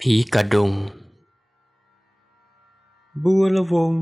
ผีกระดงบัวละวง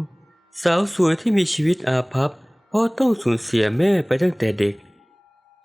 สาวสวยที่มีชีวิตอาภัพ เพราะต้องสูญเสียแม่ไปตั้งแต่เด็ก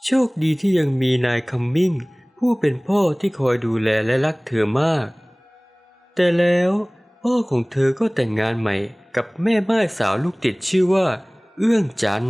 โชคดีที่ยังมีนายคัมมิ่ง ผู้เป็นพ่อที่คอยดูแลและรักเธอมาก แต่แล้วพ่อของเธอก็แต่งงานใหม่กับแม่ม่ายสาวลูกติดชื่อว่า เอื้องจัน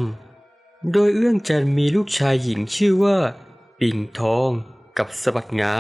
โดยเอื้องจันมีลูกชายหญิงชื่อว่า ปิ่งทองกับสะบัดงา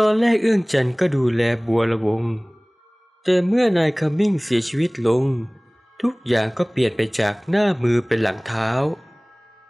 ตอนแรกเอื้องจันก็ดูแลบัวละวง แต่เมื่อนายคัมมิ่งเสียชีวิตลง ทุกอย่างก็เปลี่ยนไปจากหน้ามือเป็นหลังเท้า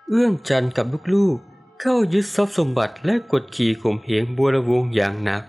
เอื้องจันกับลูกๆ เข้ายึดทรัพย์สมบัติและกดขี่ข่มเหงบัวละวงอย่างหนัก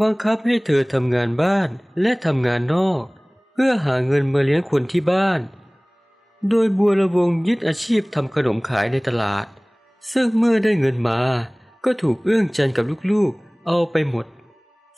บังคับให้เธอทำงานบ้านและทำงานนอก เพื่อหาเงินมาเลี้ยงคนที่บ้าน โดยบัวละวงยึดอาชีพทำขนมขายในตลาด ซึ่งเมื่อได้เงินมา ก็ถูกเอื้องจันกับลูกๆ เอาไปหมด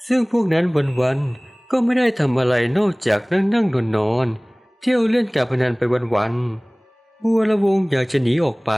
ซึ่งพวกนั้นวันๆก็ไม่ได้ทำอะไรนอกจากนั่งนั่งนอนนอนๆเที่ยวเล่นการพนันไปวันๆบัวละวงอยากจะหนีออกไป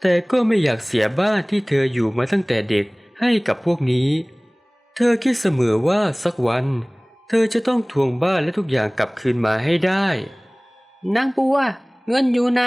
แต่ก็ไม่อยากเสียบ้านที่เธออยู่มาตั้งแต่เด็กให้กับพวกนี้ เธอคิดเสมอว่าสักวัน เธอจะต้องทวงบ้านและทุกอย่างกลับคืนมาให้ได้นางบัวเงินอยู่ไหน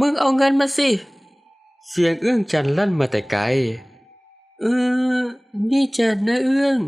มึงเอาเงินมาสิ เสียงเอื้องจันทร์ลั่นมาแต่ไกล เออ นี่จันนะเอื้อง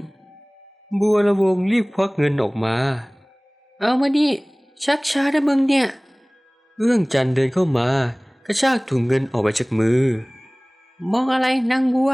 บัวละวงรีบควักเงินออกมา เอามานี่ชักช้านะมึงเนี่ย เอื้องจันทร์เดินเข้ามา กระชากถุงเงินออกไปจากมือ มองอะไรนางบัว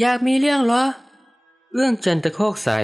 อยากมีเรื่องเหรอ เอื้องจันทร์ตะคอกใส่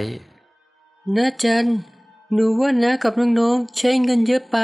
นะจันหนูว่านะกับน้องๆใช้เงินเยอะไป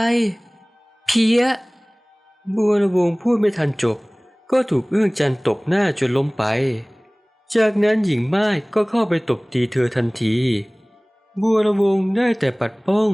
เพี้ย บัวละวงพูดไม่ทันจบ ก็ถูกเอื้องจันทร์ตบหน้าจนล้มไป จากนั้นหญิงไม้ก็เข้าไปตบตีเธอทันที บัวละวงได้แต่ปัดป้อง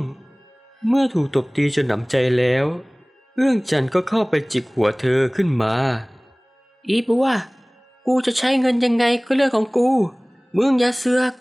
เมื่อถูกตบตีจนหนำใจแล้ว เอื้องจันทร์ก็เข้าไปจิกหัวเธอขึ้นมา อีบัวกูจะใช้เงินยังไงก็เรื่องของกู มึงอย่าเสือก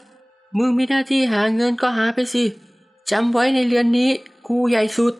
มึงมีหน้าที่หาเงินก็หาไปสิจำไว้ในเรือนนี้กูใหญ่สุด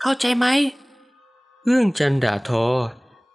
เข้าใจไหม เอื้องจันทร์ด่าทอ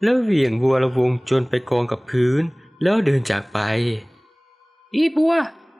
แล้วเหวี่ยงบัวละวงจนไปกองกับพื้น แล้วเดินจากไป อีบัว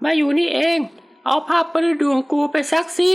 มาอยู่นี่เอง เอาภาพประดูของกูไปซักสิ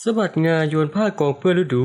สะบัดงาโยนผ้ากองเพื่อฤดู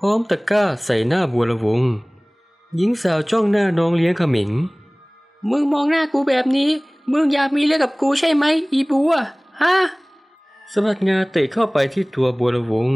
พร้อมตะกร้าใส่หน้าบัวละวง หญิงสาวจ้องหน้าน้องเลี้ยงเขมิง มึงมองหน้ากูแบบนี้ มึงอยากมีเรื่องกับกูใช่ไหมอีบัว ฮะสะบัดงาเตะเข้าไปที่ตัวบัวละวง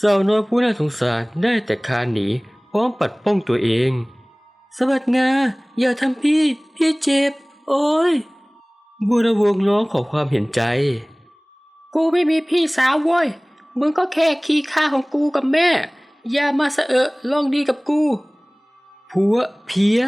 สาวน้อยผู้น่าสงสารได้แต่คลานหนีพร้อมปัดป้องตัวเอง สะบัดงา อย่าทำพี่ พี่เจ็บ โอ้ย บัวละวงร้องขอความเห็นใจ กูไม่มีพี่สาวเว้ย มึงก็แค่ขี้ข้าของกูกับแม่ อย่ามาเสอะเอะลองดีกับกู ผัวเพี้ย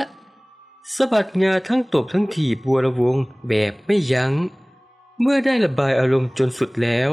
สะบัดงาทั้งตบทั้งถีบบัวละวงแบบไม่ยัง้ง เมื่อได้ระบายอารมณ์จนสุดแล้ว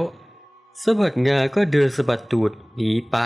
สะบัดงาก็เดินสะบัดตูดหนีไป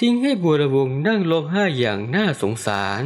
ทิ้งให้บัวละวงนั่งร้องไห้อย่างน่าสงสาร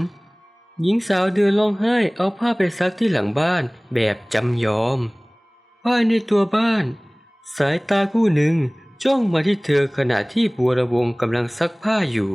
หญิงสาวเดินร้องไห้เอาผ้าไปซักที่หลังบ้านแบบจำยอมภายในตัวบ้าน สายตาคู่หนึ่งจ้องมาที่เธอขณะที่บัวละวงกำลังซักผ้าอยู่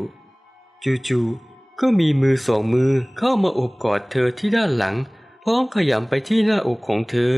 จู่ๆก็มีมือสองมือเข้ามาโอบกอดเธอที่ด้านหลัง พร้อมขยำไปที่หน้าอกของเธอ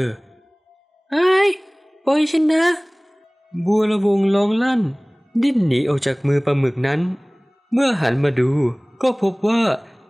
ไอ้ยปล่อยฉันนะ บัวละวงร้องลั่น ดิ้นหนีออกจากมือปลาหมึกนั้น เมื่อหันมาดูก็พบว่า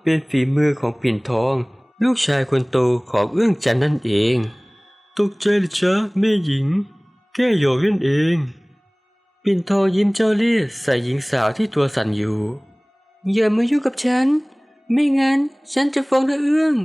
เป็นฝีมือของปิ่นทอง ลูกชายคนโตของเอื้องจันทร์นั่นเอง ตกใจหรือจ๊ะแม่หญิง แค่หยอกเล่นเอง ปิ่นทองยิ้มเจ้าเล่ห์ใส่หญิงสาวที่ตัวสั่นอยู่อย่ามายุ่งกับฉัน ไม่งั้นฉันจะฟ้องเธอเอื้อง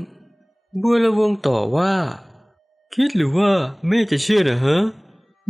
บัวละวงต่อว่า คิดหรือว่าแม่จะเชื่อนะฮะ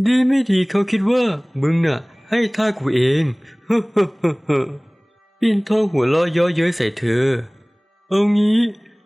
ดีไม่ดีเขาคิดว่ามึงน่ะ ให้ท่ากูเองปิ่นทองหัวเราะเย้อเย้ยใส่เธอ เอางี้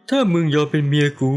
ถ้ามึงยอมเป็นเมียกู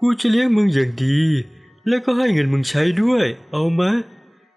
กูจะเลี้ยงมึงอย่างดี แล้วก็ให้เงินมึงใช้ด้วย เอามะ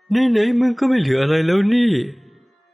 ไหนๆมึงก็ไม่เหลืออะไรแล้วนี่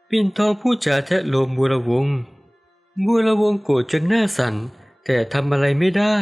ปิ่นทองพูดจาแทะโลมบัวละวง บัวละวงโกรธจนหน้าสั่นแต่ทำอะไรไม่ได้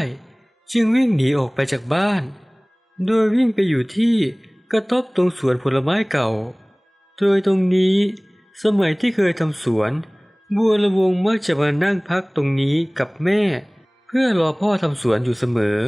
จึงวิ่งหนีออกไปจากบ้าน โดยวิ่งไปอยู่ที่กระต๊อบตรงสวนผลไม้เก่า โดยตรงนี้ สมัยที่เคยทำสวน บัวละวงมักจะมานั่งพักตรงนี้กับแม่ เพื่อรอพ่อทำสวนอยู่เสมอ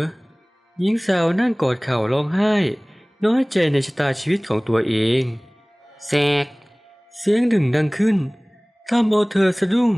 หญิงสาวนั่งกอดเข่าร้องไห้ น้อยใจในชะตาชีวิตของตัวเองแสกเสียงหนึ่งดังขึ้นทำเอาเธอสะดุ้ง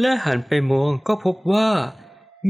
และหันไปมองก็พบว่า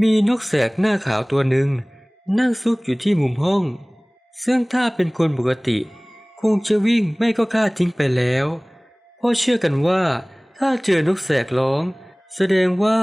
มีนกแสกหน้าขาวตัวหนึ่งนั่งซุกอยู่ที่มุมห้อง ซึ่งถ้าเป็นคนปกติ คงจะวิ่งไม่ก็ฆ่าทิ้งไปแล้วเพราะเชื่อกันว่า ถ้าเจอนกแสกร้อง แสดงว่า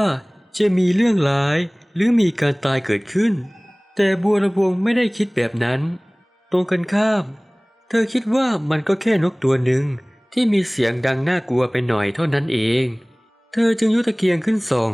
จะมีเรื่องร้ายหรือมีการตายเกิดขึ้น แต่บัวระวงไม่ได้คิดแบบนั้น ตรงกันข้าม เธอคิดว่ามันก็แค่นกตัวหนึ่งที่มีเสียงดังน่ากลัวไปหน่อยเท่านั้นเอง เธอจึงยุตะเกียงขึ้นส่อง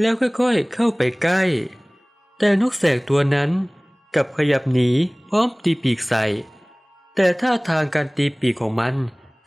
แล้วค่อยๆเข้าไปใกล้ แต่นกแสกตัวนั้นกลับขยับหนีพร้อมตีปีกใส่ แต่ท่าทางการตีปีกของมัน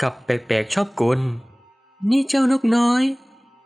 กลับแปลกๆชอบกล นี่เจ้านกน้อย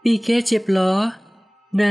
ปีแกเจ็บหรอ ไหน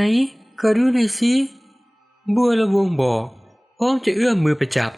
ขอดูหน่อยสิบัวระวงบอกพร้อมจะเอื้อมมือไปจับ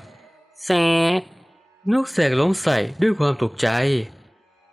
แสกนกแสกร้องใส่ด้วยความตกใจ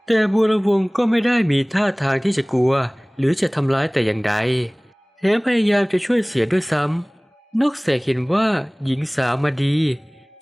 แต่บัวระวงก็ไม่ได้มีท่าทางที่จะกลัว หรือจะทำร้ายแต่อย่างใดแถมพยายามจะช่วยเสียด้วยซ้ำนกแสกเห็นว่าหญิงสาวมาดี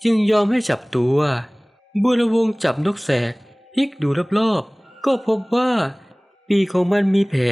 จึงยอมให้จับตัว บัวระวงจับนกแสกพลิกดูรอบๆ ก็พบว่า ปีของมันมีแผล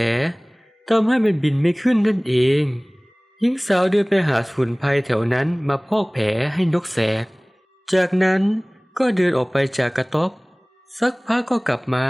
ทำให้มันบินไม่ขึ้นนั่นเองหญิงสาวเดินไปหาสมุนไพรแถวนั้นมาพอกแผลให้นกแสก จากนั้นก็เดินออกไปจากกระต๊อบสักพักก็กลับมา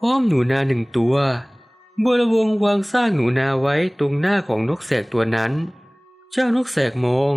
พร้อมหนูนาหนึ่งตัว บัวระวงวางสร้างหนูนาไว้ตรงหน้าของนกแสกตัวนั้น เจ้านกแสกมอง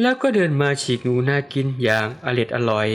แล้วก็เดินมาฉีกหนูนากินอย่างอร็ดอร่อย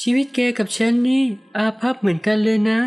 ชีวิตแกกับฉันนี่อาภัพเหมือนกันเลยนะ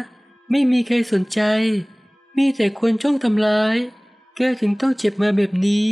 ไม่มีใครสนใจ มีแต่คนจ้องทำร้าย แกถึงต้องเจ็บมาแบบนี้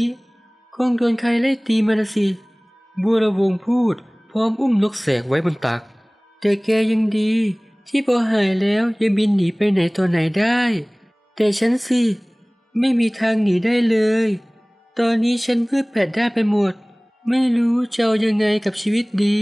คงโดนใครไล่ตีมาละสิ บัวระวงพูด พร้อมอุ้มนกแสกไว้บนตัก แต่แกยังดี ที่พอหายแล้วยังบินหนีไปไหนตัวไหนได้ แต่ฉันสิ ไม่มีทางหนีได้เลย ตอนนี้ฉันพืชแผดได้ไปหมด ไม่รู้จะเอายังไงกับชีวิตดี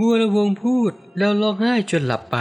บัวระวงพูดแล้วร้องไห้จนหลับไป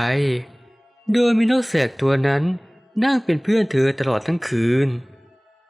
โดยมีนกแสกตัวนั้นนั่งเป็นเพื่อนเธอตลอดทั้งคืน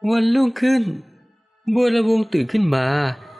วันรุ่งขึ้น บัวระวงตื่นขึ้นมา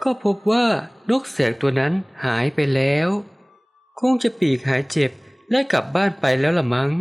ก็พบว่านกแสกตัวนั้นหายไปแล้ว คงจะปีกหายเจ็บและกลับบ้านไปแล้วละมัง้ง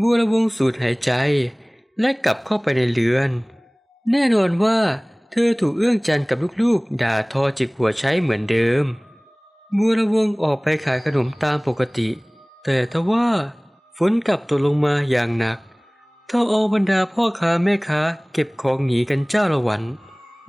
บัวระวงสูดหายใจ และกลับเข้าไปในเรือน แน่นอนว่าเธอถูกเอื้องจันกับลูกๆ ด่าทอจิกหัวใช้เหมือนเดิม บัวระวงออกไปขายขนมตามปกติ แต่ทว่าฝนกลับตกลงมาอย่างหนักทำเอาบรรดาพ่อค้าแม่ค้าเก็บของหนีกันเจ้าละวัน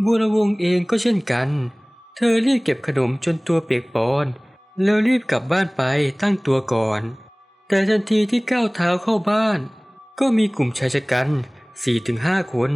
บัวระวงเองก็เช่นกัน เธอรีบเก็บขนมจนตัวเปียกปอน แล้วรีบกลับบ้านไปตั้งตัวก่อน แต่ทันทีที่ก้าวเท้าเข้าบ้าน ก็มีกลุ่มชายชะกันสี่ถึงห้าคน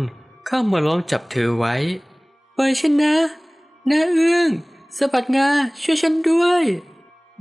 เข้ามาล้อมจับเธอไว้ ไปล่อยฉันนะนาเอื้อง สะบัดงาช่วยฉันด้วย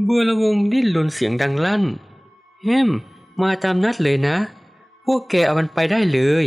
บัวระวงดิ้นรนเสียงดังลั่นเฮ้มมาตามนัดเลยนะ พวกแกเอามันไปได้เลย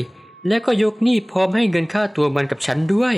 และก็ยกหนี้พร้อมให้เงินค่าตัวมันกับฉันด้วย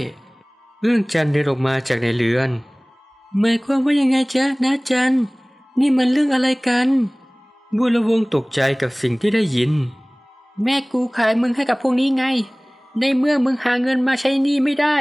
เรื่องจันเดินออกมาจากในเรือนหมายความว่ายังไงจ๊ะนะจันนี่มันเรื่องอะไรกันบัวระวงตกใจกับสิ่งที่ได้ยิน แม่กูขายมึงให้กับพวกนี้ไง ในเมื่อมึงหาเงินมาใช้หนี้ไม่ได้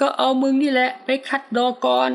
ก็เอามึงนี่แหละไปคัดดอกก่อน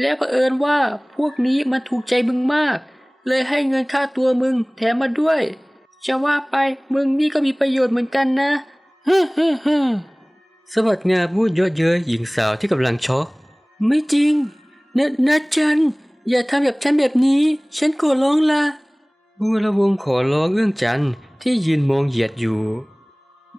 แล้วเผอิญว่าพวกนี้มันถูกใจมึงมาก เลยให้เงินค่าตัวมึงแถมมาด้วย จะว่าไปมึงนี่ก็มีประโยชน์เหมือนกันนะฮึฮึฮึสะบัดงาพูดเยอะเย้ยหญิงสาวที่กำลังช็อกไม่จริงนะนะจันอย่าทำแบบฉันแบบนี้ ฉันขอร้องละบัวระวงขอร้องเอื้องจันทร์ที่ยืนมองเหยียดอยู่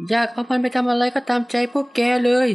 อยากเอามันไปทำอะไรก็ตามใจพวกแกเลย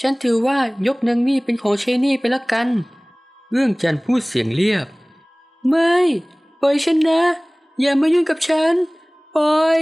ฉันถือว่ายกนางนี่เป็นของเชนี่ไปละกันเอื้องจันพูดเสียงเรียบ ไม่ปล่อยฉันนะ อย่ามายุ่งกับฉัน ปล่อย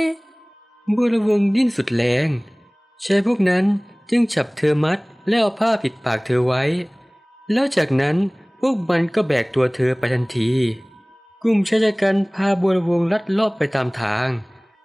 บัวระวงดิ้นสุดแรงชายพวกนั้นจึงจับเธอมัดแล้วเอาผ้าปิดปากเธอไว้ แล้วจากนั้นพวกมันก็แบกตัวเธอไปทันที กลุ่มชายกันพาบัวระวงลัดเลอบไปตามทาง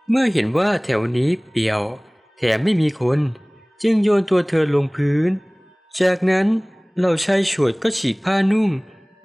เมื่อเห็นว่าแถวนี้เปี่ยว แถมไม่มีคน จึงโยนตัวเธอลงพื้น จากนั้นเหล่าชายฉวดก็ฉีกผ้านุ่ง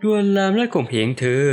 ลวนลามและข่มเหงเธอ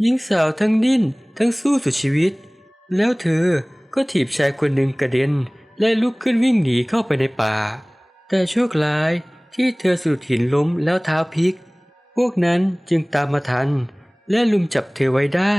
หญิงสาวทั้งดิ้นทั้งสู้สุดชีวิต แล้วเธอก็ถีบชายคนหนึ่งกระเด็นและลุกขึ้นวิ่งหนีเข้าไปในป่า แต่โชคร้ายที่เธอสะดุดหินล้มแล้วเท้าพลิก พวกนั้นจึงตามมาทัน และลุมจับเธอไว้ได้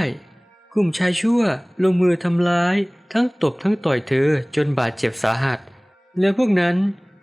กลุ่มชายชั่วลงมือทำร้าย ทั้งตบทั้งต่อยเธอจนบาดเจ็บสาหัส และพวกนั้น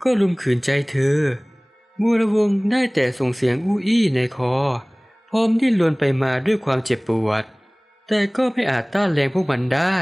ก็ลุมขืนใจเธอบัวระวงได้แต่ส่งเสียงอู้อี้ในคอ พร้อมดิ้นรนไปมาด้วยความเจ็บปวด แต่ก็ไม่อาจต้านแรงพวกมันได้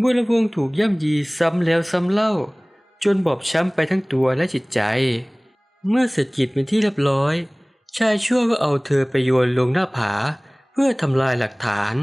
บัวระวงถูกย่ำยีซ้ำแล้วซ้ำเล่า จนบอบช้ำไปทั้งตัวและจิตใจ เมื่อเสร็จกิจเป็นที่เรียบร้อย ชายชั่วก็เอาเธอไปโยนลงหน้าผา เพื่อทำลายหลักฐาน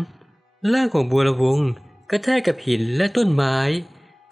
ร่างของบัวระวงกระแทกกับหินและต้นไม้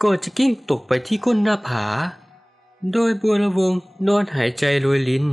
ก่อนจะกิ้งตกไปที่ก้นหน้าผา โดยบัวระวงนอนหายใจโรยลิ้น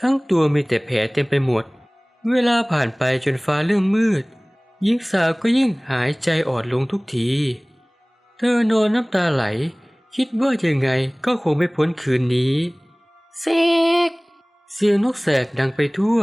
ทั้งตัวมีแต่แผลเต็มไปหมด เวลาผ่านไปจนฟ้าเริ่มมืดหญิงสาวก็ยิ่งหายใจอ่อนลงทุกที เธอนอนน้ำตาไหล คิดว่ายังไงก็คงไม่พ้นคืนนี้เสกเสียงนกแสกดังไปทั่ว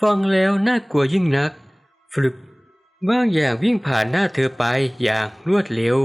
ฟังแล้วน่ากลัวยิ่งนักฟลึกบางอย่างวิ่งผ่านหน้าเธอไปอย่างรวดเร็ว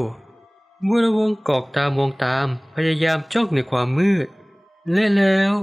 บัวระวงกอกตามองตามพยายามจ้องในความมืด และแล้ว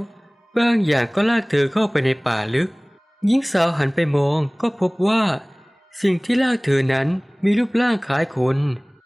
บางอย่างก็ลากเธอเข้าไปในป่าลึก หญิงสาวหันไปมองก็พบว่า สิ่งที่ลากเธอนั้นมีรูปร่างคล้ายคน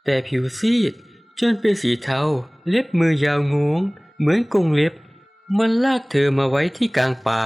แต่ผิวซีด จนเป็นสีเทา เล็บมือยาวงวงเหมือนกงเล็บ มันลากเธอมาไว้ที่กลางป่า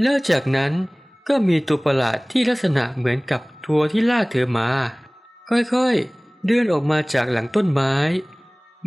แล้วจากนั้นก็มีตัวประหลาดที่ลักษณะเหมือนกับทัวที่ลากเธอมา ค่อยๆ เดินออกมาจากหลังต้นไม้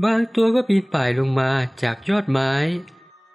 บางตัวก็ปีนป่ายลงมาจากยอดไม้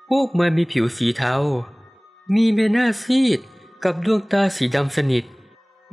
พวกมันมีผิวสีเทา มีใบหน้าซีดกับดวงตาสีดำสนิท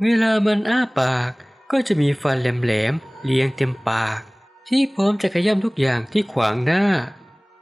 เวลามันอ้าปากก็จะมีฟันแหลมๆเรียงเต็มปาก ที่พร้อมจะขย้ำทุกอย่างที่ขวางหน้า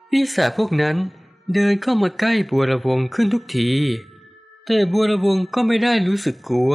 ปีศาจพวกนั้นเดินเข้ามาใกล้บัวระวงขึ้นทุกที แต่บัวระวงก็ไม่ได้รู้สึกกลัว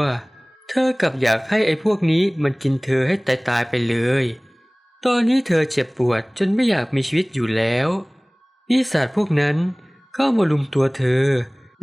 เธอกลับอยากให้ไอ้พวกนี้มันกินเธอให้ตายตายๆไปเลย ตอนนี้เธอเจ็บปวดจนไม่อยากมีชีวิตอยู่แล้วปีศาจพวกนั้นเข้ามาลุมตัวเธอ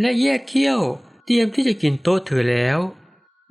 และแยกเขี้ยวเตรียมที่จะกินโต๊ะเธอแล้ว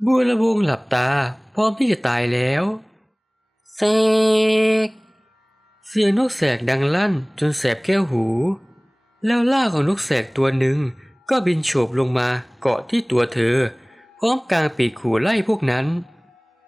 บัวระวงหลับตาพร้อมที่จะตายแล้วเสกเสียงนกแสกดังลั่นจนแสบแก้วหู แล้วล่ากของนกแสกตัวหนึ่งก็บินโฉบลงมาเกาะที่ตัวเธอพ ร้อมกลางปีกขู่ไล่พวกนั้น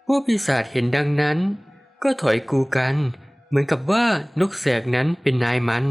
พวกปีศาจเห็นดังนั้น ก็ถอยกูกัน เหมือนกับว่านกแสกนั้นเป็นนายมัน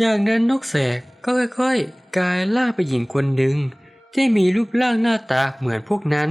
จากนั้นนกแสกก็ค่อยๆกลายล่างไปหญิงคนหนึ่งที่มีรูปร่างหน้าตาเหมือนพวกนั้น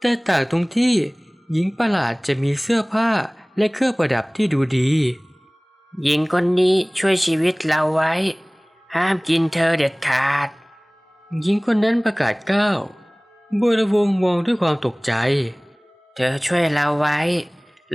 แต่ต่างตรงที่หญิงประหลาดจะมีเสื้อผ้าและเครื่องประดับที่ดูดี หญิงคนนี้ช่วยชีวิตเราไว้ ห้ามกินเธอเด็ดขาด หญิงคนนั้นประกาศก้าว บัวระวงมองด้วยความตกใจ เธอช่วยเราไว้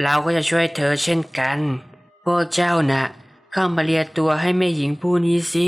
เราก็จะช่วยเธอเช่นกันพวกเจ้าน่ะเข้ามาเลียตัวให้แม่หญิงผู้นี้สิ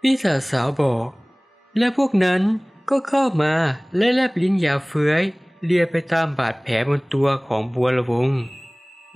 พี่สาวสาวบอก และพวกนั้นก็เข้ามาและแลบลิ้นยาวเฟื้อยเลียไปตามบาดแผลบนตัวของบัวระวง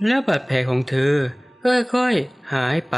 แล้วบาดแผลของเธอค่อยๆหายไป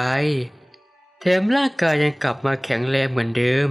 แถมร่างกายยังกลับมาแข็งแรงเหมือนเดิม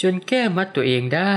จนแก้มัดตัวเองได้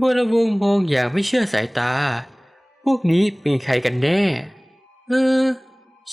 บัวรวงมองอย่างไม่เชื่อสายตา พวกนี้เป็นใครกันแน่ เออ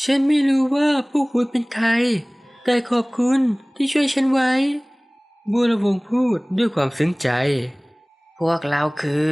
ฉันไม่รู้ว่าพวกคุณเป็นใคร แต่ขอบคุณที่ช่วยฉันไว้ บัวระวงพูดด้วยความซึ้งใจ พวกเราคือ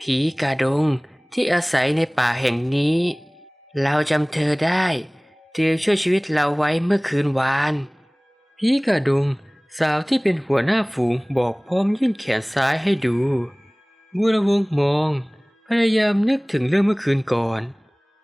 ผีกาดงที่อาศัยในป่าแห่งนี้ เราจำเธอได้เธอช่วยชีวิตเราไว้เมื่อคืนวานพี่กระดงสาวที่เป็นหัวหน้าฝูงบอกพร้อมยื่นแขนซ้ายให้ดู บัวระวงมอง พยายามนึกถึงเรื่องเมื่อคืนก่อน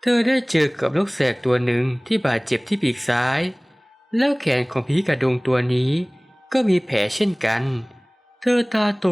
เธอได้เจอกับลูกแสกตัวหนึ่งที่บาดเจ็บที่ปีกซ้าย แล้วแขนของผีกระดงตัวนี้ ก็มีแผลเช่นกัน เธอตาโต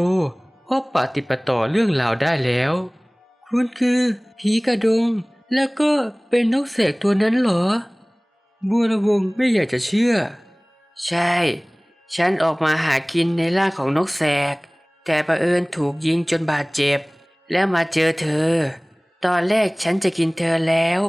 เพราะปฏิปต่อเรื่องราวได้แล้ว คุณคือผีกระดง แล้วก็เป็นนกแสกตัวนั้นเหรอ บัวระวงไม่อยากจะเชื่อ ใช่ ฉันออกมาหากินในร่างของนกแสก แต่ประเผอิญถูกยิงจนบาดเจ็บ แล้วมาเจอเธอ ตอนแรกฉันจะกินเธอแล้ว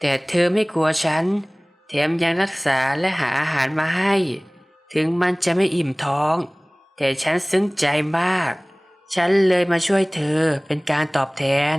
แต่เธอไม่กลัวฉัน แถมยังรักษาและหาอาหารมาให้ ถึงมันจะไม่อิ่มท้อง แต่ฉันซึ้งใจมาก ฉันเลยมาช่วยเธอเป็นการตอบแทน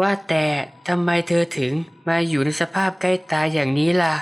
ว่าแต่ทำไมเธอถึงมาอยู่ในสภาพใกล้ตายอย่างนี้ล่ะ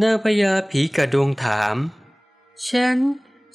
นางพญาผีกระดงถาม ฉัน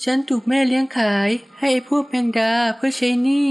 ฉันถูกแม่เลี้ยงขายให้ไอ้พวกแมงดาเพื่อใช้หนี้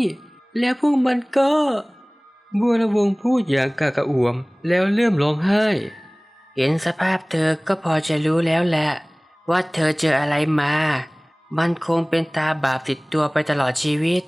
แล้วพวกมันก็ บัวระวงพูดอย่างกากระอ่วม แล้วเริ่มร้องไห้ เห็นสภาพเธอก็พอจะรู้แล้วแหละ ว่าเธอเจออะไรมา มันคงเป็นตาบาปติดตัวไปตลอดชีวิต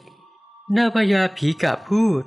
หน้าพญาผีกะพูด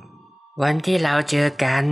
วันที่เราเจอกัน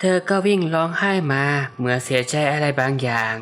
เธอก็วิ่งร้องไห้มาเหมือนเสียใจอะไรบางอย่าง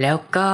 แล้วก็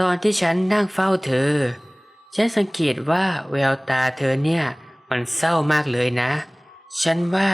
ตอนที่ฉันนั่งเฝ้าเธอ ฉันสังเกตว่าแววตาเธอเนี่ย มันเศร้ามากเลยนะ ฉันว่า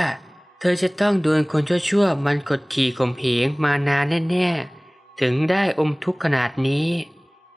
เธอจะต้องโดนคนชั่วๆ มันกดขี่ข่มเหงมานานแน่ๆ ถึงได้อมทุกข์ขนาดนี้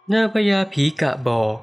หน้าพญาผีกะบอก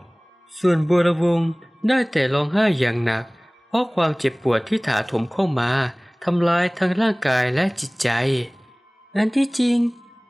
ส่วนบัวระวงได้แต่ร้องไห้อย่างหนัก เพราะความเจ็บปวดที่ถาโถมเข้ามาทำลายทั้งร่างกายและจิตใจ อันที่จริง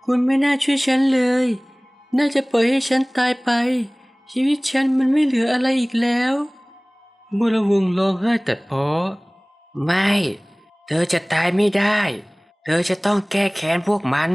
คุณไม่น่าช่วยฉันเลย น่าจะปล่อยให้ฉันตายไป ชีวิตฉันมันไม่เหลืออะไรอีกแล้วบัวระวงร้องไห้แต่เพราะไม่ เธอจะตายไม่ได้ เธอจะต้องแก้แค้นพวกมัน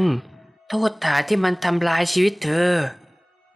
โทษฐานที่มันทำลายชีวิตเธอ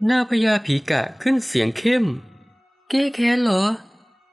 หน้าพญาผีกะขึ้นเสียงเข้ม แก้แค้นเหรอ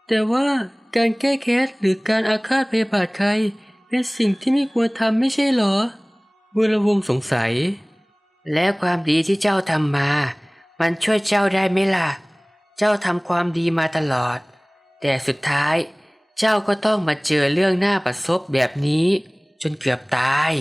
แต่ว่าการแก้แค้นหรือการอาฆาตพยาบาทใคร เป็นสิ่งที่ไม่ควรทำไม่ใช่เหรอบัวระวงสงสัย แล้วความดีที่เจ้าทำมา มันช่วยเจ้าได้ไหมล่ะ เจ้าทำความดีมาตลอด แต่สุดท้าย เจ้าก็ต้องมาเจอเรื่องหน้าประสบแบบนี้ จนเกือบตาย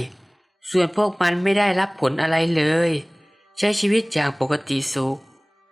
ส่วนพวกมันไม่ได้รับผลอะไรเลย ใช้ชีวิตอย่างปกติสุข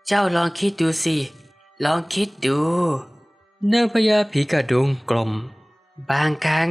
เจ้าลองคิดดูสิ ลองคิดดูหน้าพญาผีกะดงกลม บางครั้ง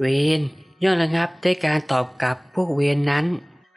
เวนย่อมระงับด้วยการตอบกลับพวกเวนนั้น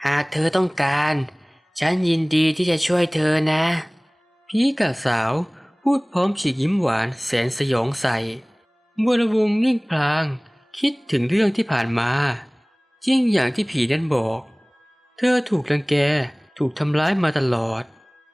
หากเธอต้องการ ฉันยินดีที่จะช่วยเธอนะผีกะสาวพูดพร้อมฉีกยิ้มหวานแสนสยองใสบัวระวงนิ่งพลาง คิดถึงเรื่องที่ผ่านมาจริงอย่างที่ผีนั้นบอก เธอถูกรังแกถูกทำร้ายมาตลอด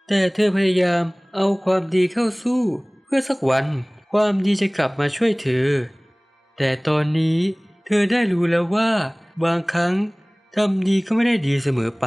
แต่เธอพยายามเอาความดีเข้าสู้ เพื่อสักวันความดีจะกลับมาช่วยเธอ แต่ตอนนี้เธอได้รู้แล้วว่า บางครั้งทำดีก็ไม่ได้ดีเสมอไป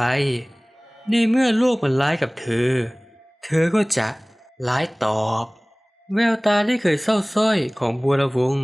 ในเมื่อโลกมันร้ายกับเธอ เธอก็จะร้ายตอบ แววตาที่เคยเศร้าสร้อยของบัวระวง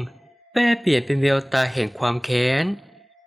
แปรเปลี่ยนเป็นแววตาแห่งความแค้น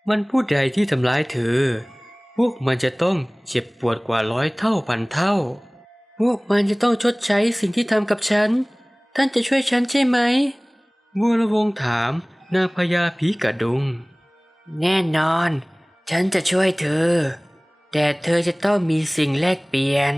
มันผู้ใดที่ทำร้ายเธอ พวกมันจะต้องเจ็บปวดกว่าร้อยเท่าพันเท่า พวกมันจะต้องชดใช้สิ่งที่ทำกับฉัน ท่านจะช่วยฉันใช่ไหม บัวระวงถามนางพญาผีกระดุง แน่นอน ฉันจะช่วยเธอ แต่เธอจะต้องมีสิ่งแลกเปลี่ยน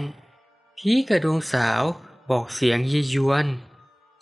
ผีกระดวงสาวบอกเสียงเยียวน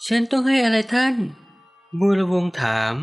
ฉันต้องให้อะไรท่านบัวรวงถาม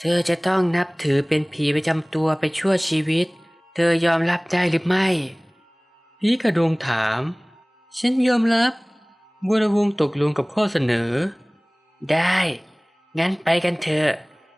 เธอจะต้องนับถือเป็นผีประจำตัวไปชั่วชีวิต เธอยอมรับได้หรือไม่ผีกระดวงถาม ฉันยอมรับบัวรวงตกลงกับข้อเสนอ ได้ งั้นไปกันเถอะ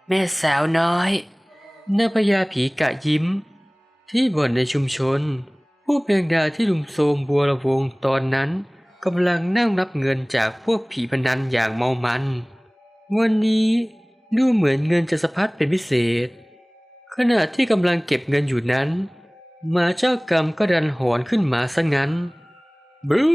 แม่สาวน้อยนางพญาผีกะยิ้ม ที่บ่อนในชุมชน ผู้เพียงดาที่ลุมโทมบัวระวงตอนนั้นกำลังนั่งนับเงินจากพวกผีพนันอย่างเมามัน วันนี้ดูเหมือนเงินจะสะพัดเป็นพิเศษ ขณะที่กำลังเก็บเงินอยู่นั้นหมาเจ้ากรรมก็ดันหอนขึ้นมาซะงั้นบรู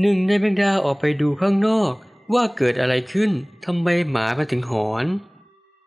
หนึ่งในแมงดาออกไปดูข้างนอกว่าเกิดอะไรขึ้นทำไมหมามาถึงหอน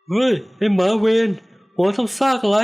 เฮ้ยไอหมาเวน หัวทำซากอะไร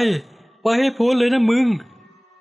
ไปให้พ้นเลยนะมึง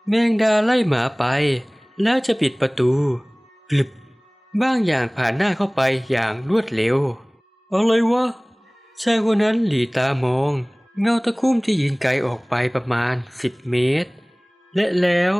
แมงดาไล่หมาไป แล้วจะปิดประตูกลึบบ้างอย่างผ่านหน้าเข้าไปอย่างรวดเร็ว อะไรวะชายคนนั้นหลีตามอง เงาตะคุ่มที่ยืนไกลออกไปประมาณสิบเมตร และแล้ว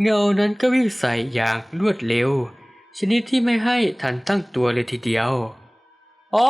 เงานั้นก็วิ่งใส่อย่างรวดเร็ว ชนิดที่ไม่ให้ทันตั้งตัวเลยทีเดียว โอ้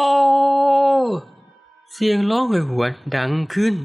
เสียงร้องโหยหวนดังขึ้น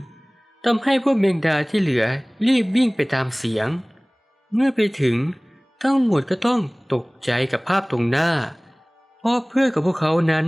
ทำให้พวกเมงดาที่เหลือรีบวิ่งไปตามเสียง เมื่อไปถึงทั้งหมดก็ต้องตกใจกับภาพตรงหน้า เพราะเพื่อนกับพวกเขานั้น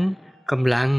กำลัง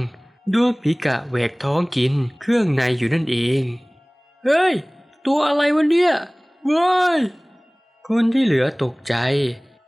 โดนผีกะแหวกท้องกินเครื่องในอยู่นั่นเอง เฮ้ย ตัวอะไรวะเนี่ยว้ายคนที่เหลือตกใจ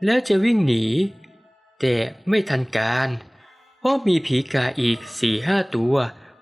แล้วจะวิ่งหนี แต่ไม่ทันการ เพราะมีผีกาอีกสี่ห้าตัว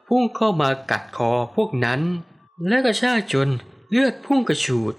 พุ่งเข้ามากัดคอพวกนั้น และกระชากจนเลือดพุ่งกระฉูด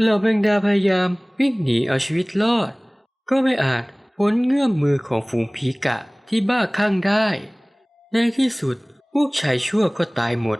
เหล่าแมงดาพยายามวิ่งหนีเอาชีวิตรอด ก็ไม่อาจพ้นเงื่อมมือของฝูงผีกะที่บ้าคลั่งได้ ในที่สุดพวกชายชั่วก็ตายหมด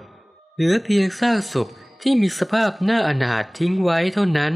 เหลือเพียงซากศพที่มีสภาพน่าอนาถทิ้งไว้เท่านั้น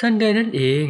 ทันใดนั้นเอง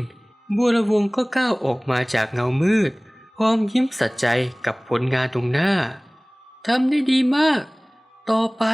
บัวระวงก็ก้าวออกมาจากเงามืด พร้อมยิ้มสัจใจกับผลงานตรงหน้าทำได้ดีมาก ต่อไป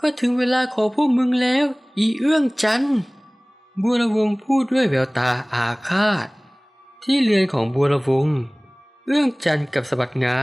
ก็ถึงเวลาของพวกมึงแล้ว อีเอื้องจันบัวระวงพูดด้วยแววตาอาฆาต ที่เรือนของบัวระวง เอื้องจันกับสบัดงา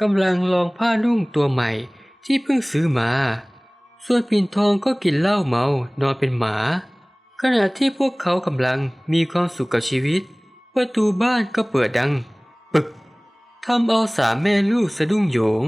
กำลังลองผ้านุ่งตัวใหม่ที่เพิ่งซื้อมา ส่วนปิ่นทองก็กินเหล้าเมานอนเป็นหมา ขณะที่พวกเขากำลังมีความสุขกับชีวิต ประตูบ้านก็เปิดดัง ปึกทำเอาสามแม่ลูกสะดุ้งโหยง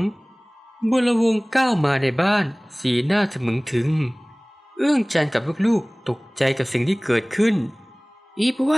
บุรวงก้าวมาในบ้าน สีหน้าถมึงถึง เอื้องจันกับลูกๆ ตกใจกับสิ่งที่เกิดขึ้น อีบัว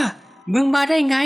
มึงมาได้ไง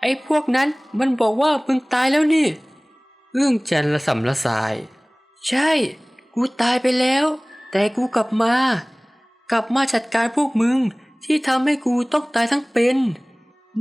ไอ้พวกนั้นมันบอกว่ามึงตายแล้วนี่ เอื้องจันละสำละสาย ใช่ กูตายไปแล้ว แต่กูกลับมา กลับมาจัดการพวกมึงที่ทำให้กูต้องตายทั้งเป็น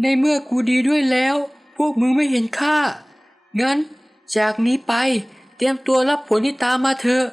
ในเมื่อกูดีด้วยแล้ว พวกมึงไม่เห็นค่า งั้นจากนี้ไป ตรียมตัวรับผลที่ตามมาเถอะ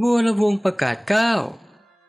บัวระวงศ์ประกาศก้าว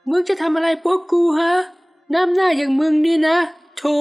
มึงจะทำอะไรพวกกูฮะ น้ำหน้าอย่างมึงนี่นะ โธ่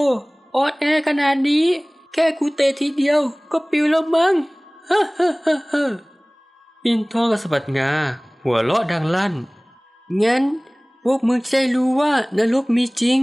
ออดแอขนาดนี้ แค่กูเตะทีเดียว ก็ปิวแล้วมั้งฮ่าฮ่าฮ่าฮ่าปิ่นทองกับสะบัดงา หัวเราะดังลั่น งั้น พวกมึงจะได้รู้ว่านรกมีจริง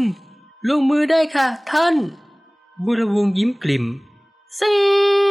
ลงมือได้ค่ะท่าน บุรวงศ์ยิ้มกลิ่มเซ็กเ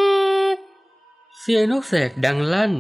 สียงนกแสกดังลั่น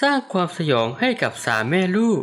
สร้างความสยองให้กับสามแม่ลูก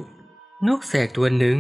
นกแสกตัวหนึ่ง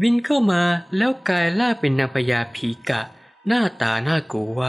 บินเข้ามาแล้วกลายล่างเป็นนางพญาผีกะ หน้าตาน่ากลัว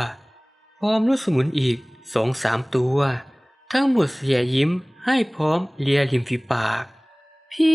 พร้อมลูกสมุนอีกสองสามตัว ทั้งหมดเสียยิ้มให้พร้อมเลียริมฝีปาก ผี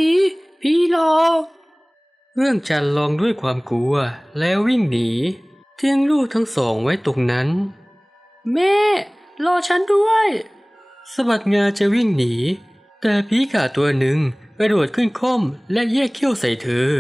ผีหลอกเรื่องจันทร์ลองด้วยความกลัวแล้ววิ่งหนีทิ้งลูกทั้งสองไว้ตรงนั้น แม่ รอฉันด้วย สะบัดงาจะวิ่งหนี แต่ผีกาตัวหนึ่งกระโดดขึ้นค่อมและแยกเขี้ยวใส่เธอ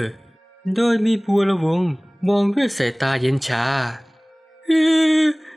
โดยมีบัวระวงมองด้วยสายตาเย็นชา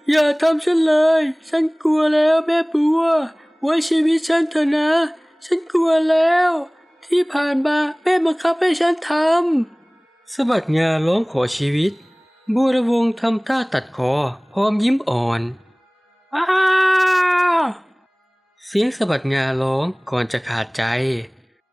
อย่าทำฉันเลย ฉันกลัวแล้วแม่บัว ไว้ชีวิตฉันเถอะนะ ฉันกลัวแล้ว ที่ผ่านมาแม่บังคับให้ฉันทำสะบัดงาร้องขอชีวิตบัวระวงทำท่าตัดคอพร้อมยิ้มอ่อนอ้า เสียงสะบัดงาร้องก่อนจะขาดใจ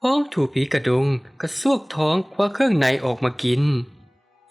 พร้อมถูกผีกระดุงกระซวกท้องคว้าเครื่องในออกมากิน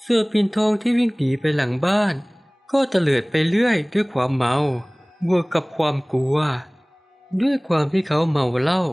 เสื้อปินทองที่วิ่งหนีไปหลังบ้าน ก็เตลิดไปเรื่อยด้วยความเมาบวกกับความกลัว ด้วยความที่เขาเมาเหล้า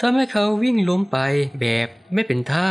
ทำให้เขาวิ่งล้มไปแบบไม่เป็นท่า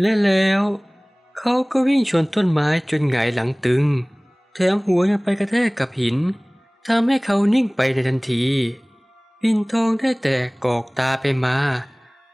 และแล้วเขาก็วิ่งชนต้นไม้จนหงายหลังตึง แถมหัวยังไปกระแทกกับหินทำให้เขานิ่งไปในทันที ปินทองได้แต่กอกตาไปมา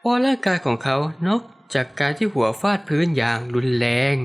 พราะร่างกายของเขานอกจากการที่หัวฟาดพื้นอย่างรุนแรง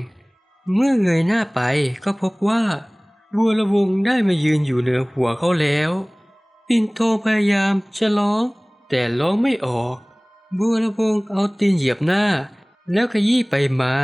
เมื่อเงยหน้าไปก็พบว่า บัวระวงได้มายืนอยู่เหนือหัวเขาแล้ว ปินทองพยายามจะร้อง แต่ร้องไม่ออก บัวระวงเอาตีนเหยียบหน้า แล้วขยี้ไปมา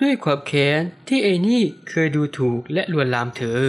ด้วยความแค้นที่ไอ้นี่เคยดูถูกและลวนลามเธอ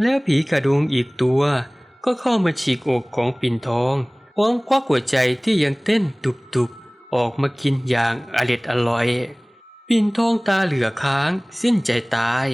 แล้วผีกระดวงอีกตัว ก็เข้ามาฉีกอกของปิ่นทองพร้อมควักหัวใจที่ยังเต้นตุบๆ ออกมากินอย่างอร็ดอร่อย ปิ่นทองตาเหลือค้างสิ้นใจตาย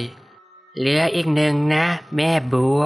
เหลืออีกหนึ่งนะ แม่บัว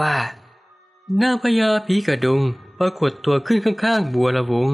นางพญาผีกระดงปรากฏตัวขึ้นข้างๆ บัวละวง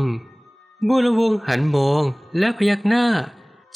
บัวละวงหันมองและพยักหน้า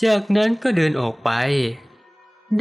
จากนั้นก็เดินออกไป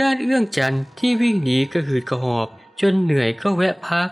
ด้านเอื้องจันทร์ที่วิ่งหนีกระหืดกระหอบจนเหนื่อยก็แวะพัก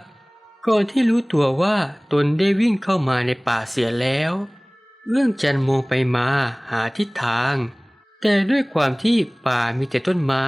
ก่อนที่รู้ตัวว่าตนได้วิ่งเข้ามาในป่าเสียแล้ว เอื้องจันทร์มองไปมาหาทิศทาง แต่ด้วยความที่ป่ามีแต่ต้นไม้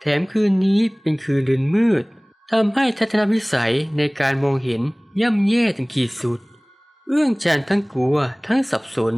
แถมคืนนี้เป็นคืนลืนมืดทำให้ทัศนวิสัยในการมองเห็นย่ำแย่ถึงขีดสุด เอื้องจันทร์ทั้งกลัวทั้งสับสน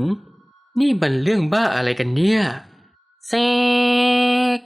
นี่มันเรื่องบ้าอะไรกันเนี่ยเซก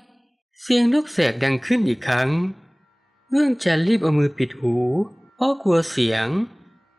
เสียงนกแสกดังขึ้นอีกครั้ง เอื้องจันทร์รีบเอามือปิดหู เพราะกลัวเสียง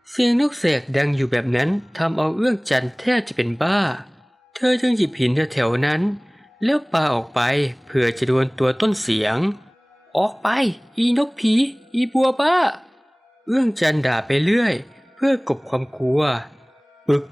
เสียงนกแสกดังอยู่แบบนั้นทำเอาเอื้องจันแทบจะเป็นบ้า เธอจึงหยิบหินแถวๆนั้น แล้วปาออกไปเพื่อจะโดนตัวต้นเสียง ออกไป อีนกผี อีบัวบ้า เอื้องจันด่าไปเรื่อย เพื่อกบความกลัวปึก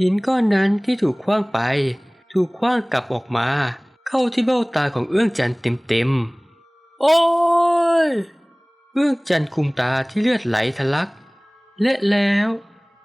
หินก้อนนั้นที่ถูกคว้างไป ถูกคว้างกลับออกมา เข้าที่เบ้าตาของเอื้องจันเต็มๆโอ้ย เอื้องจันคุมตาที่เลือดไหลทะลัก และแล้ว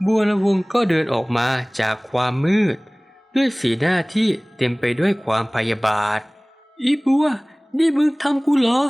บัวละวงก็เดินออกมาจากความมืด ด้วยสีหน้าที่เต็มไปด้วยความพยาบาท อีบัว นี่มึงทำกูเหรอ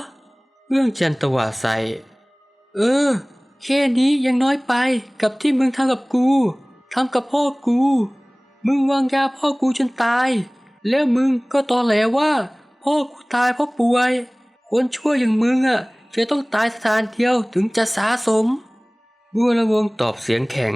เอื้องจันตวาใส่ เออ แค่นี้ยังน้อยไปกับที่มึงทำกับกูทำกับพ่อกู มึงวางยาพ่อกูจนตาย แล้วมึงก็ตอแหลว่า พ่อกูตายเพราะป่วย คนชั่วอย่างมึงอะ จะต้องตายสถานเดียวถึงจะสาสม บัวละวงตอบเสียงแข็ง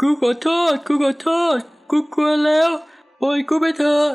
กูขอโทษ กูขอโทษ กูกลัวแล้วปล่อยกูไปเถอะ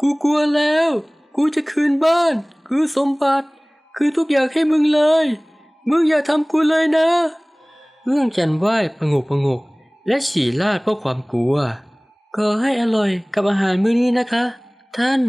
กูกลัวแล้ว กูจะคืนบ้าน คือสมบัติ คือทุกอย่างให้มึงเลย มึงอย่าทำกูเลยนะเรื่องจันไหว้พงกพงก และฉี่ลาดเพราะความกลัว ขอให้อร่อยกับอาหารมื้อนี้นะคะ ท่าน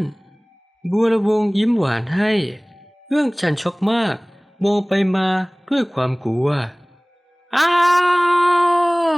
บัวระวงยิ้มหวานให้ เรื่องจันช็อกมาก มองไปมาด้วยความกลัว อ้าว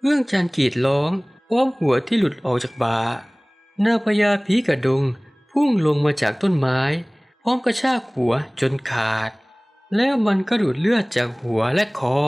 เรื่องจันกรีดร้องพร้อมหัวที่หลุดออกจากบาหน้าพญาผีกระดงพุ่งลงมาจากต้นไม้ พร้อมกระชากหัวจนขาด แล้วมันก็ดูดเลือดจากหัวและคอ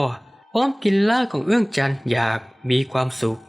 พร้อมกินล่าของเอื้องจันอยางมีความสุข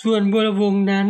ส่วนบัววงนั้น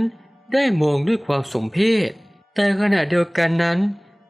ได้มองด้วยความสมเพชแต่ขณะเดียวกันนั้น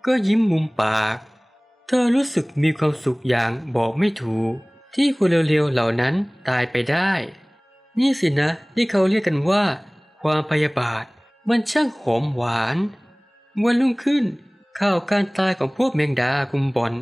ก็ยิ้มมุมปาก เธอรู้สึกมีความสุขอย่างบอกไม่ถูก ที่คนเร็วๆเหล่านั้นตายไปได้ นี่สินะที่เขาเรียกกันว่า ความพยาบาทมันช่างหอมหวาน วันรุ่งขึ้น ข่าวการตายของพวกแมงดากุมบอน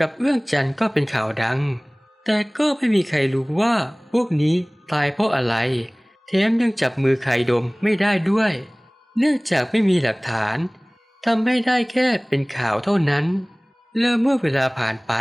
กับเอื้องจันก็เป็นข่าวดัง แต่ก็ไม่มีใครรู้ว่าพวกนี้ตายเพราะอะไรแถมยังจับมือใครดมไม่ได้ด้วย เนื่องจากไม่มีหลักฐานทำให้ได้แค่เป็นข่าวเท่านั้น แล้วเมื่อเวลาผ่านไป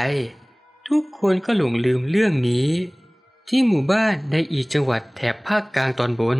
ทุกคนก็หลงลืมเรื่องนี้ ที่หมู่บ้านในอีกจังหวัดแถบภาคกลางตอนบน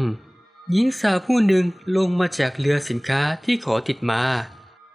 หญิงสาวผู้หนึ่งลงมาจากเรือสินค้าที่ขอติดมา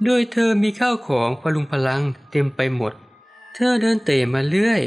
โดยเธอมีข้าวของพลุงพลังเต็มไปหมด เธอเดินเตะมาเรื่อย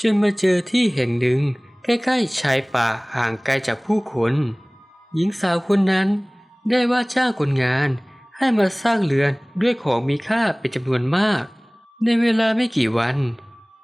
จนมาเจอที่แห่งหนึ่งใกล้ๆชายป่าห่างไกลจากผู้คนหญิงสาวคนนั้นได้ว่าจ้างคนงานให้มาสร้างเรือนด้วยของมีค่าเป็นจำนวนมาก ในเวลาไม่กี่วัน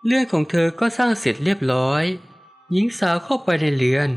เรือนของเธอก็สร้างเสร็จเรียบร้อย หญิงสาวเข้าไปในเรือน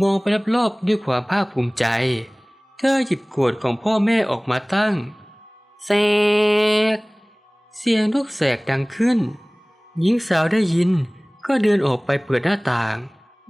มองไปรอบๆด้วยความภาคภูมิใจ เธอหยิบขวดของพ่อแม่ออกมาตั้งแสกเสียงนกแสกดังขึ้น หญิงสาวได้ยินก็เดินออกไปเปิดหน้าต่าง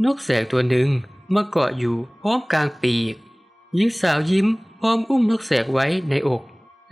นกแสกตัวหนึ่งมาเกาะอยู่พร้อมกลางปีก หญิงสาวยิ้มพร้อมอุ้มนกแสกไว้ในอก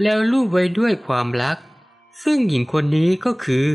แล้วลูบไว้ด้วยความรัก ซึ่งหญิงคนนี้ก็คือ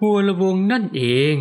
บัวระวงนั่นเอง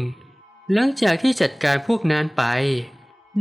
หลังจากที่จัดการพวกนั้นไป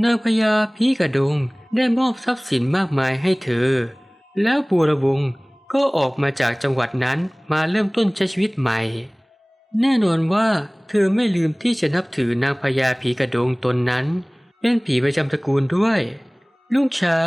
นางพญาพีกระดงได้มอบทรัพย์สินมากมายให้เธอ แล้วบัวระวงก็ออกมาจากจังหวัดนั้นมาเริ่มต้นใช้ชีวิตใหม่ แน่นอนว่าเธอไม่ลืมที่จะนับถือนางพญาผีกระดงตนนั้น เป็นผีประจำตระกูลด้วยรุ่งเช้า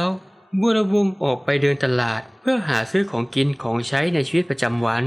บัวระวงออกไปเดินตลาดเพื่อหาซื้อของกินของใช้ในชีวิตประจำวัน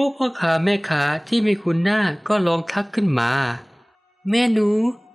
พวกพ่อค้าแม่ค้าที่มีคุณหน้าก็ลองทักขึ้นมา แม่หนู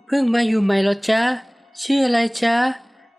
เพิ่งมาอยู่ใหม่หรอจ๊ะ ชื่ออะไรจ๊ะ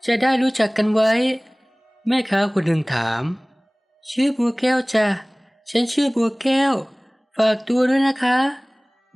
จะได้รู้จักกันไว้ แม่ค้าคนหนึ่งถาม ชื่อบัวแก้วจ้ะ ฉันชื่อบัวแก้ว ฝากตัวด้วยนะคะ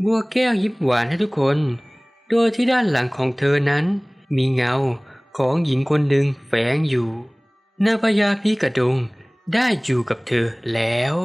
บัวแก้วยิ้มหวานให้ทุกคน โดยที่ด้านหลังของเธอนั้น มีเงาของหญิงคนหนึ่งแฝงอยู่นางพญาพีกระดงได้อยู่กับเธอแล้ว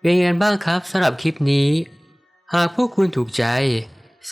เป็นยังไงบ้างครับสำหรับคลิปนี้ หากพวกคุณถูกใจ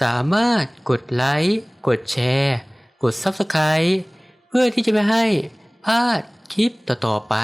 สามารถกดไลค์กดแชร์ กด Subscribe เพื่อที่จะไม่ให้พลาดคลิปต่อๆไป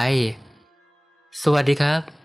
สวัสดีครับ